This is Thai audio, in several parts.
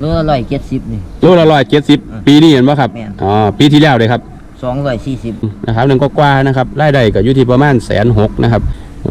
โลละร้อยเจ็ดสิบนี่ โลละร้อยเจ็ดสิบปีนี้เห็นป่ะครับแม่น อ๋อปีที่แล้วเลยครับ สองร้อยสี่สิบนะครับหนึ่งก็กว่าๆนะครับรายได้ก็อยู่ที่ประมาณแสนหกนะครับ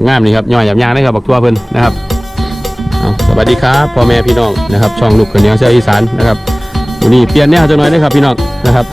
งามนี่ครับย่อยหยาบยางนะครับบักทั่วเพิ่นนะครับเอาสวัสดีครับพ่อแม่พี่น้องนะครับ ช่องลูกขนเหนียวเสียอีสานนะครับวันนี้เปลี่ยนแนวจังหน่อยนะครับพี่น้องนะครับ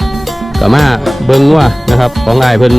ก็มาเบิ่งว่านะครับของอ้ายเพิ่น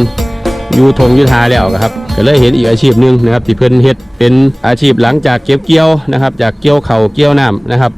อยู่ทงอยุทาแล้วครับก็เลยเห็นอีกอาชีพหนึงนะครับที่เพิ่นเฮ็ดเป็นอาชีพหลังจากเก็บเกี่ยวนะครับ จากเกี่ยวเข่าวเกี่ยวน้ำนะครับ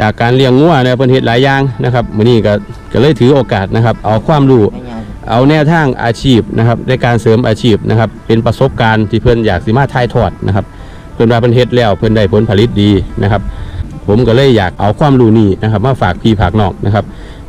จากการเลี้ยงงัวเนี่ยเพิ่นเฮ็ดหลายอย่างนะครับมื้อนี้ก็ก็เลยถือโอกาสนะครับ เอาความรู้ไม่ยากเอาแนวทางอาชีพนะครับในการเสริมอาชีพนะครับ เป็นประสบการณ์ที่เพื่อนอยากสิมาถ่ายทอดนะครับ เพื่อนว่าเพื่อนเฮ็ดแล้วเพื่อนได้ผลผลิตดีนะครับ ผมก็เลยอยากเอาความรู้นี้นะครับมาฝากพี่ฝากน้องนะครับ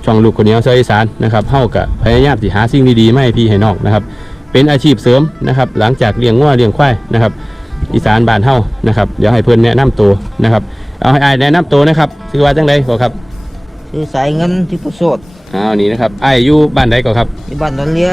ช่องลูกคนเหนี้ยวเซออีสานนะครับเฮากับพยายามที่หาสิ่งดีๆมาให้พี่ให้น้องนะครับ เป็นอาชีพเสริมนะครับ หลังจากเลี้ยงงัวเลี้ยงควายนะครับ อีสานบ้านเฮานะครับ เดี๋ยวให้เพื่อนแนะนำตัวนะครับ เอาให้อายแนะนำตัวนะครับชื่อว่าจังไดก่อนครับคือสายเงินที่ผู้โสดอ้าวนี่นะครับอายอยู่บ้านใดก่อนครับที่บ้านดอนเลีย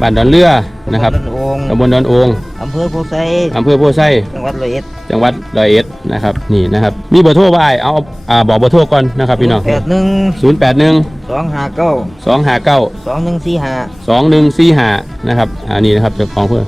บ้านดอนเรือนะครับตำบลดอนโองตำบลดอนโองอำเภอโพไซอำเภอโพไซจังหวัดร้อยเอ็ดจังหวัดร้อยเอ็ดนะครับนี่นะครับมีเบอร์โทรบ่อ้ายเอาอ่าบอกเบอร์โทรก่อนนะครับพี่น้องแปดหนึ่งศูนย์แปดหนึ่งสองห้าเก้าสองห้าเก้าสองหนึ่งสี่ห้าสองหนึ่งสี่ห้านะครับอันนี้นะครับเจ้าของเพื่อน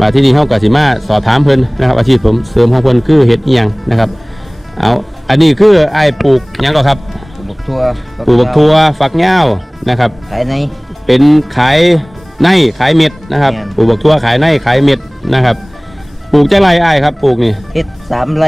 มาที่นี่เฮากสิมาสอบถามเพิ่นนะครับอาชีพผมเสริมของเพิ่นคือเฮ็ดอีหยังนะครับ เอาอันนี้คือไอ้ายปลูกหยังก็ครับปลูกทั่วปลูกบักทั่วฝักยาวนะครับ ขายใน เป็นขายในขายเม็ดนะครับแม่น ปลูกบักทั่วขายในขายเม็ดนะครับ ปลูกจะไรไอ้ายครับ ปลูกนี่เฮ็ดสามไร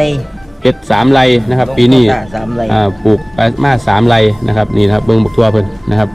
เฮ็ดสามไรนะครับ ปีนี้ลงโควต้าสามไรอ่าปลูกไปมาสามไรนะครับนี่นะครับเบิ้งบักทั่วเพิ่นนะครับ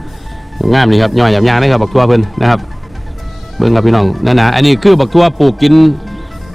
งามนี่ครับย่อยหยาบยางนะครับบักทั่วเพิ่นนะครับ เบิ้งครับพี่น้องนั่นนะอันนี้คือบักทั่วปลูกกิน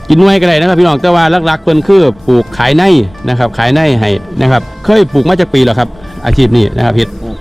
กินหน่วยก็ได้นะครับ พี่น้องแต่ว่าหลักๆเพิ่นคือปลูกขายในนะครับ ขายในให้นะครับ เคยปลูกมาจากปีแล้วครับ อาชีพนี้นะครับเฮ็ดปลูก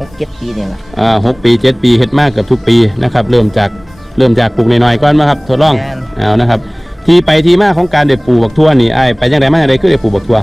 หกเจ็ดปีเนี่ยแหละอ่าหกปีเจ็ดปีเฮ็ดมากเกือบทุกปีนะครับ เริ่มจากเริ่มจากปลูกน้อยๆก่อนมาครับทดลองแม่นเอานะครับ ที่ไปที่มาของการได้ปลูกบักทั่วนี่ไอ้ายไปจังไดมาจังไดคือได้ปลูกบักทั่ว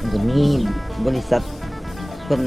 มันก็มีบริษัทเพิ่น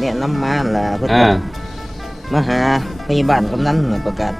แนะนำมาล่ะเพิ่นก็อ่ามาหาพยาบาลกำนันน่ะประกาศ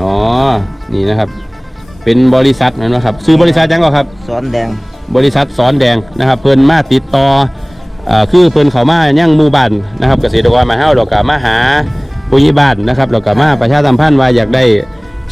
อ๋อนี่นะครับ เป็นบริษัทนั่นนะครับซื้อบริษัทยังก็ครับ สอนแดงบริษัทสอนแดงนะครับ เพิ่นมาติดต่ออ่าคือเพิ่นเขามายังหมู่บ้านนะครับเกษตรกรมาเฮาเราก็มาหาผู้ใหญ่บ้านนะครับเราก็มาประชาสัมพันธ์ว่าอยากได้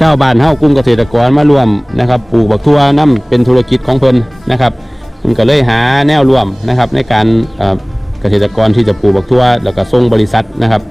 ชาวบ้านเฮากลุ่มเกษตรกรมาร่วมนะครับปลูกบักทั่วน้ำเป็นธุรกิจของเพิ่นนะครับเพิ่นก็เลยหาแนวร่วมนะครับในการเอ่อเกษตรกรที่จะปลูกบักทั่วแล้วก็ส่งบริษัทนะครับ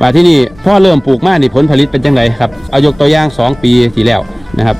มาที่นี่พ่อเริ่มปลูกมานี่ผลผลิตเป็นจังไดครับเอายกตัวอย่าง 2 ปีที่แล้วนะครับ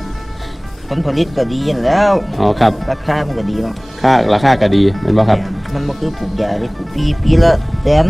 ผลผลิตก็ดีนั่นแล้ว อ๋อครับ ราคามันก็ดีเนาะค่าราคาก็ดีแม่นบ่ครับมันบ่คือปลูกยาเลยปลูกปีปีละแสน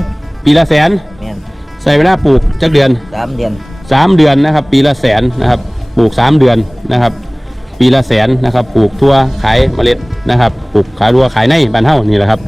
ปีละแสนแม่นใส่เวลาปลูกจักเดือน สามเดือน3เดือนนะครับ ปีละแสนนะครับ ปลูก3เดือนนะครับ ปีละแสนนะครับ ปลูกทั่วขายเมล็ดนะครับ ปลูกขายรัวขายในบ้านเฮานี่แหละครับ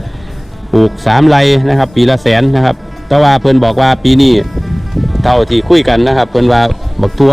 ปลูก3ไรนะครับ ปีละแสนนะครับ แต่ว่าเพิ่นบอกว่าปีนี้เท่าที่คุยกันนะครับ เพิ่นว่าบักทั่ว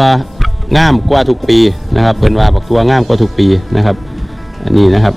งามกว่าทุกปีนะครับเพิ่นว่าบักทั่วงามกว่าทุกปีนะครับ อันนี้นะครับ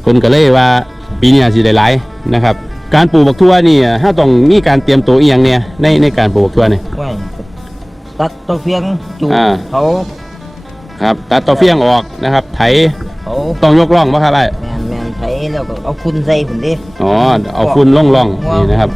เพิ่นก็เลยว่าปีนี้อาจสิได้หลายนะครับ การปลูกบักทั่วนี่ถ้าต้องมีการเตรียมตัวอีหยังเนี่ยในในการปลูกบักทั่วนี่ไว้ตัดตัวเฟียงจูบอ่า เขาครับตัดต่อเฟี้ยงออกนะครับ ไถเขาต้องยกร่องป่ะครับไอ้แม่นแม่นไถแล้วก็เอาคุณใส่พุ่นเด้อ๋อเอาฝุ่นล่องร่องนี่นะครับ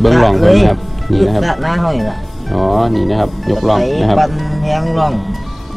เบื้องร่องเพิ่นนะครับนี่นะครับ สระหน้าห้อยล่ะ อ๋อ นี่นะครับ ยกร่องไถนะครับปั่นแหงร่อง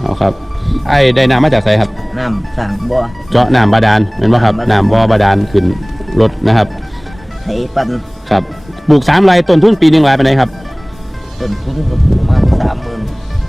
เอาครับ ไอ้ได้น้ำมาจากไสครับ น้ำสั่งบ่อเจาะน้ำบาดาลเป็นป่ะครับน้ำบาดาลน้ำบ่อบาดาลขึ้นรถนะครับไถปั่นครับปลูกสามไรต้นทุนปีหนึ่งไรไปไหนใดครับ ต้นทุนก็ประมาณสามหมื่น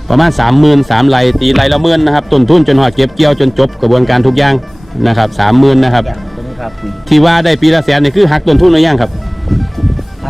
ประมาณสามหมื่นสามไรตีไรละหมื่นนะครับต้นทุนจนหอดเก็บเกี่ยวจนจบกระบวนการทุกอย่างนะครับสามหมื่นนะครับ อย่างต้นครับปุ๋ยที่ว่าได้ปีละแสนนี่คือหักต้นทุนหรือยังครับหัก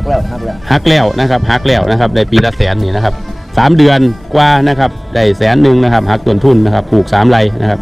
แล้วหักแล้วหักแล้วนะครับหักแล้วนะครับได้ปีละแสนนี่นะครับสามเดือนกว่านะครับได้แสนหนึ่งนะครับหักต้นทุนนะครับปลูกสามไรนะครับ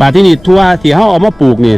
บาดที่นี่ทั่วที่เขาเอามาปลูกนี่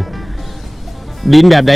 ดินแบบใด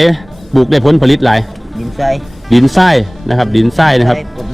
ปลูกได้ผลผลิตหลายดินทรายดินทรายนะครับดินทรายนะครับใส่ต้น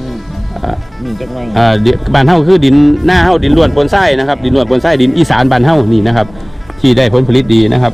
อ่านี่จักหน่อยอ่าเดี๋ยวบ้านเฮาคือดินหน้าเฮาดินล้วนปนทรายนะครับดินล้วนปนทรายดินอีสานบ้านเฮานี่นะครับ ที่ได้ผลผลิตดีนะครับ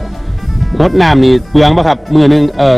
รดน้ำนี่เปลืองปะครับมือหนึงเออ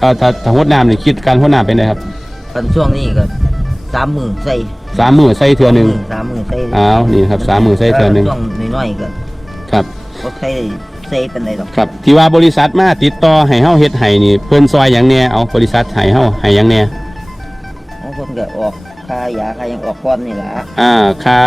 เอ่อถ้าถ้ารดน้ำนี่คิดการรดน้ำเป็นไงครับ ปันช่วงนี้ก็สามหมื่นใส่สามมือใส่เทือหนึ่งสามหมื่นใส่อ้าวนี่ครับสามมือใส่เทือหนึ่งช่วงน้อยๆก็ครับก็ใส่เซเป็นไรหรอกครับที่ว่าบริษัทมาติดต่อให้เฮาเฮ็ดให้นี่เพิ่นซอยหยังแหน่เอาบริษัทให้เฮาให้หยังแหน่บางคนก็ออกค่ายาค่ายังออกก้อนนี่แหละอ่าค่า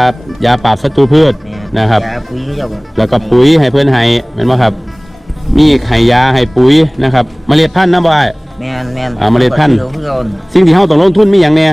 ยาปราบศัตรูพืชแม่นะครับยาปุ๋ยเจ้าแล้วก็ปุ๋ยให้เพิ่นให้แม่นบ่ครับ มีให้ยาให้ปุ๋ยนะครับเมล็ดพันธุ์นะบ่อ้าย แม่นแม่นอ่าเมล็ดพันธุ์เพื่อเอาสิ่งที่เฮาต้องลงทุนมีหยังแหน่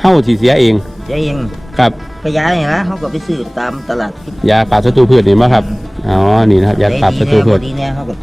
เฮาสิเสียเองเจ๊เองครับก็ยาเนี่ยนะเขาก็ไปซื้อตามตลาดยาปราบศัตรูพืชนี่บ่ครับอ๋อนี่นะครับยาปราบศัตรูพืชดีแน่เขาก็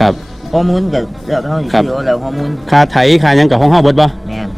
ครับ ฮอร์โมนก็แล้วเขาสิครับซื้อเอาแล้วฮอร์โมนค่าไถค่าหยังกับของเฮาเบิดบ่แม่น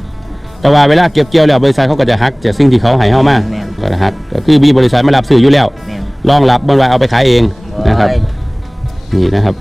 แต่ว่าเวลาเก็บเกี่ยวแล้วบริษัทเขาก็จะหักจากสิ่งที่เขาให้เฮามาแม่น ก็จะหักก็คือมีบริษัทมารับซื้ออยู่แล้วแม่นรองรับบนไว้เอาไปขายเองนะครับ โอ้ยนี่นะครับ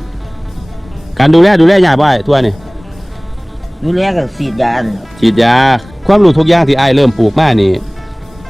การดูแลดูแลยากบ่อ้ายทั่วนี่ ดูแลก็ฉีดยาอันครับฉีดยา ความรู้ทุกอย่างที่อ้ายเริ่มปลูกมานี่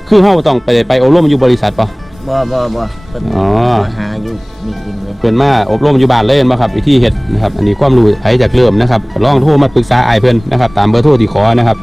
คือเฮาต้องไปไปอบรมอยู่บริษัทปะ บ่บ่บ่เพิ่นอ๋อ มาหาอยู่นี่กินเลยเพิ่นมาอบรมอยู่บ้านเลยมาครับวิธีเฮ็ดนะครับอันนี้ความรู้ไผจากเริ่มนะครับลองโทรมาปรึกษาอ้ายเพิ่นนะครับตามเบอร์โทรที่ขอนะครับ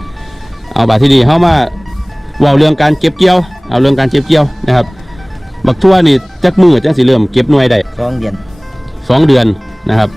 เอาบัดที่นี่เฮามาเว้าเรื่องการเก็บเกี่ยว เอาเรื่องการเก็บเกี่ยวนะครับบักทั่วนี่จักมือจังสิเริ่มเก็บหน่วยได้ สองเดือนสองเดือนนะครับ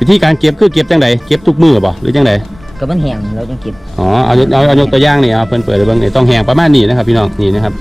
วิธีการเก็บคือเก็บจังไดเก็บทุกมือบ่หรือจังได ก็มันแห้งเราจังเก็บอ๋อเอาเอาเอายกตัวอย่างนี่เอาเพิ่นเปิดให้เบิ่งนี่ต้องแห้งประมาณนี้นะครับ พี่น้องนี่นะครับ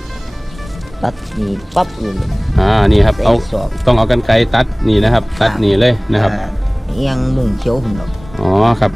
ตัดนี่ปั๊บเลยอ่านี่ครับใส่เอาสอบต้องเอากันไกรตัดนี่นะครับ ตัดนี่เลยนะครับอ่าเอียงมุ่งเขียวหุ่นดอกอ๋อครับ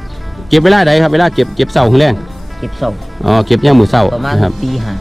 เก็บเวลาใดครับเวลาเก็บเก็บเสาร์ของแรงเก็บเศร้าอ๋อเก็บย่างมือเสาร์ประมาณนะครับตีห้า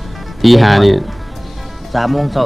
ตีหานี่สามโมงเช้า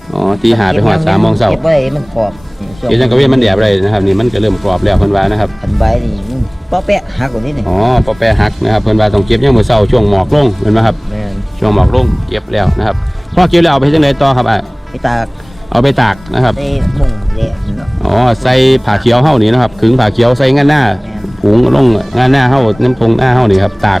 อ๋อตีหาไปหอดสามโมงเสาร์เก็บไว้ให้มันกรอบนี่ช่ว เก็บจังกระเวียนมันแดดอะไรนะครับนี่มันก็เริ่มกรอบแล้วเพิ่นว่านะครับอันใบนี่มันป๊อแปะหักกว่านี้นี่อ๋อปอแปรหักนะครับเพิ่นว่าต้องเก็บย่างมือเสาร์ช่วงหมอกลงเห็นไหมครับแม่นช่วงหมอกลงเก็บแล้วนะครับพอเก็บแล้วเอาไปเฮ็ดจังไดต่อครับอะไปตากเอาไปตากนะครับ ได้มุ่งแหลกนี่เนาะอ๋อใส่ผ้าเขียวเฮานี่นะครับขึงผ้าเขียวใส่งานหน้าแม่นผงลงงานหน้าเฮาน้ำทงหน้าเฮานี่ครับตาก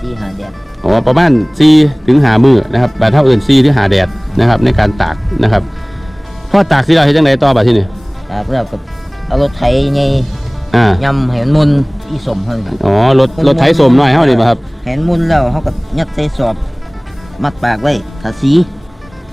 ตีห้าแดดอ๋อประมาณ4ถึง5มื้อนะครับบาดเท่าอื่น4ถึง5แดดนะครับในการตากนะครับ พอตากสิเราเฮ็ดจังไดต่อบัดทีนี้ตากแล้วก็เอารถไถไงอ่า ยำให้มันมุนอีสมเฮานี่อ๋อ รถรถไถสมหน่อยเฮานี่บ่ครับ ให้มันมุนแล้วเฮาก็ยัดใส่สอบ มัดปากไว้ถ้าสี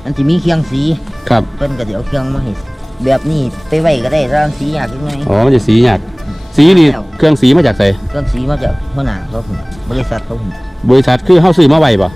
มันสิมีเครื่องสีครับ เพิ่นก็สิเอาเครื่องมาให้แบบนี้ไปไว้ก็ได้ร้านสียากจังไง อ๋อ มันจะสีหยากสีนี่เครื่องสีมาจากไสเครื่องสีมาจากหัวหน้าเขาพุ่นบริษัทเขาพุ่นบริษัทคือเฮาซื้อมาไว้บ่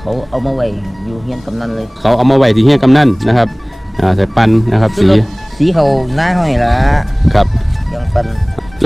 เขาเอามาไว้อยู่เฮียนกำนันเลย เขาเอามาไว้ที่เฮียกำนันนะครับ อ่าใส่ปันนะครับสี สีเขาหน้าเขานี่ละครับเครื่องปัน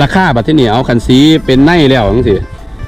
ราคาบัดที่นี่เอาคันสีเป็นในแล้วจังซี่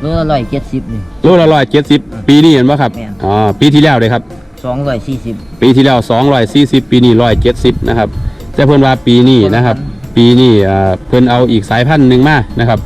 โลละร้อยเจ็ดสิบนี่ โลละ170ปีนี้เห็นบ่ครับแม่น อ๋อปีที่แล้วเลยครับ สองร้อยสี่สิบ ปีที่แล้ว240 ปีนี้170นะครับแต่เพิ่นว่าปีนี้นะครับ ปีนี้อ่าเพิ่นเอาอีกสายพันธุ์หนึงมานะครับ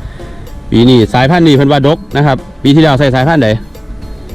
ปีนี้สายพันธุ์นี้เพิ่นว่าดกนะครับ ปีที่แล้วใส่สายพันธุ์ใด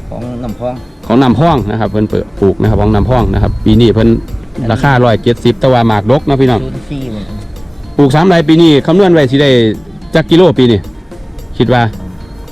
ของน้ำพองของน้ำพ่องนะครับ เพิ่นเปิดปลูกนะครับของน้ำพ่องนะครับ ปีนี้เพิ่น ราคา170แต่ว่าหมากดกเนาะพี่น้องศูนย์สี่หมดปลูกสามไร่ปีนี้คำนวณไว้สิได้จักกิโลปีนี้คิดว่า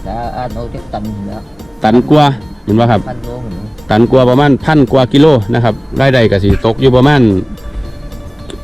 แล้วอ่านเอาจักตันแล้วตันกว่าเห็นว่าครับ พันโลหุ่นตันกว่าประมาณพันกว่ากิโลนะครับรายได้ก็สิตกอยู่ประมาณ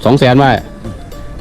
สองแสนว่า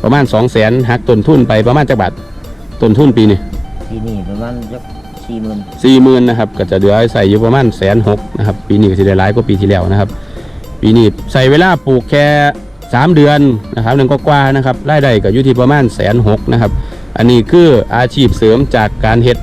ประมาณสองแสนหักต้นทุนไปประมาณจักบาทต้นทุนปีนี้ปีนี้ประมาณจักสี่หมื่นสี่หมื่นนะครับก็จะเหลือใส่อยู่ประมาณแสนหกนะครับปีนี้ก็สิได้หลายกว่าปีที่แล้วนะครับ ปีนี้ใส่เวลาปลูกแค่สามเดือนนะครับหนึ่งกว่าๆนะครับรายได้ก็อยู่ที่ประมาณแสนหกนะครับ อันนี้คืออาชีพเสริมจากการเฮ็ด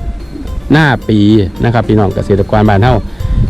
หน้าปีนะครับพี่น้องเกษตรกรบ้านเฮา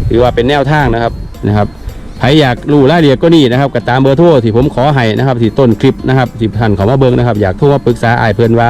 ถือว่าเป็นแนวทางนะครับนะครับใครอยากรู้รายละเอียดก็นี่นะครับก็ตามเบอร์โทรที่ผมขอให้นะครับที่ต้นคลิปนะครับที่ท่านเขามาเบิ่งนะครับ อยากโทรมาปรึกษาอ้ายเพิ่อนว่า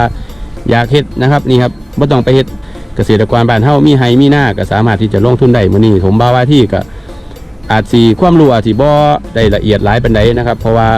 อยากเฮ็ดนะครับนี่ครับบ่ต้องไปเฮ็ดเกษตรกรบ้านเฮามีไห้มีหน้าก็สามารถที่จะลงทุนได้มื้อนี้ผมบ่าว่าที่ก็ อาจสิความรู้อาจสิบ่ได้ละเอียดหลายปานใดนะครับ เพราะว่า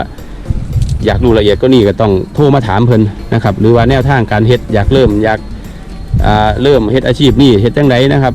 อยากรู้ละเอียดก็นี่ก็ต้องโทรมาถามเพิ่นนะครับ หรือว่าแนวทางการเฮ็ดอยากเริ่มอยากเริ่มเฮ็ดอาชีพนี่เฮ็ดจังไดนะครับ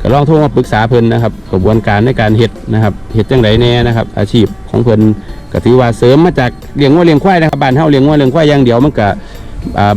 ก็ลองโทรมาปรึกษาเพิ่นนะครับ กระบวนการในการเฮ็ดนะครับเฮ็ดจังไดแน่นะครับ อาชีพของเพิ่นก็ถือว่าเสริมมาจากเลี้ยงวัวเลี้ยงควายนะครับบ้านเฮาเลี้ยงวัวเลี้ยงควายอย่างเดียวมันก็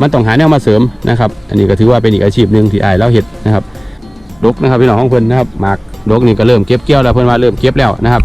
มันต้องหาแนวมาเสริมนะครับ อันนี้ก็ถือว่าเป็นอีกอาชีพหนึ่งที่อายเราเฮ็ดนะครับดกนะครับพี่น้องของเพิ่นนะครับหมาก ดกนี่ก็เริ่มเก็บเกี่ยวแล้วเพิ่นว่าเริ่มเก็บแล้วนะครับ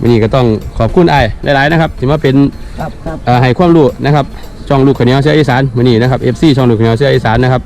วันนี้ก็ต้องขอบคุณอ้ายหลายๆนะครับที่มาเป็นครับครับเอ่อให้ความรู้นะครับช่องลูกขาวเหนียวเชื้ออีสานมื้อนี้นะครับ FC ช่องลูกขาวเหนียวเชื้ออีสานนะครับ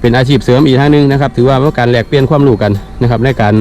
เป็นอาชีพเสริมอีกทางหนึงนะครับถือว่าเป็นการแลกเปลี่ยนความรู้กันนะครับในการ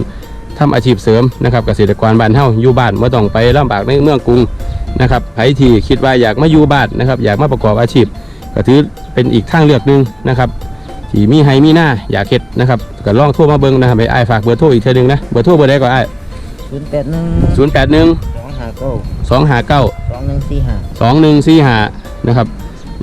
ทำอาชีพเสริมนะครับเกษตรกรบ้านเฮาอยู่บ้านบ่ต้องไปลำบากในเมืองกรุงนะครับใครที่คิดว่าอยากมาอยู่บ้านนะครับอยากมาประกอบอาชีพ ก็ถือเป็นอีกทางเลือกหนึ่งนะครับ ที่มีให้มีหน้าอยากเฮ็ดนะครับก็ลองโทรมาเบิ่งนะครับให้อ้ายฝากเบอร์โทรอีกเทื่อหนึงนะเบอร์โทรเบอร์ใดก็อ้ายศูนย์แปดหนึ่งศูนย์แปดหนึ่งสองห้าเก้าสองห้าเก้าสองหนึ่งสี่ห้าสองหนึ่งสี่ห้านะครับ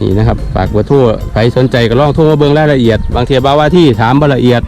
นี่นะครับฝากเบอร์โทรใครสนใจก็ลองโทรมาเบิ่งรายละเอียด บางทีบ่าวว่าที่ถามบ่ละเอียด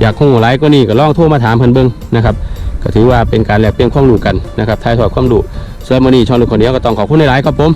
อยากคงหลายก็นี่ก็ลองโทรมาถามเพิ่นเบิ่งนะครับก็ถือว่าเป็นการแลกเปลี่ยนความรู้กันนะครับถ่ายทอดความรู้ส่วนมื้อนี้ช่องลูกคนเดียวก็ต้องขอบคุณหลายๆครับผม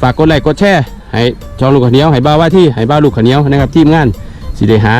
ฝากกดไลค์กดแชร์ให้ช่องลูกคนเดียวให้บ่าวว่าที่ให้บ่าวลูกคนเดียวนะครับทีมงาน สิได้หา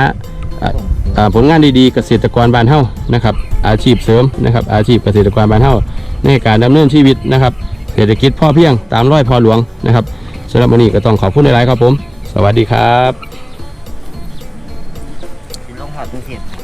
อ่าอ่าผลงานดีๆเกษตรกรบ้านเฮานะครับ อาชีพเสริมนะครับ อาชีพเกษตรกรบ้านเฮาในการดำเนินชีวิตนะครับ เศรษฐกิจพ่อเพียงตามร้อยพ่อหลวงนะครับสำหรับวันนี้ก็ต้องขอบคุณหลายๆครับผม สวัสดีครับลงหอดดูสิครับ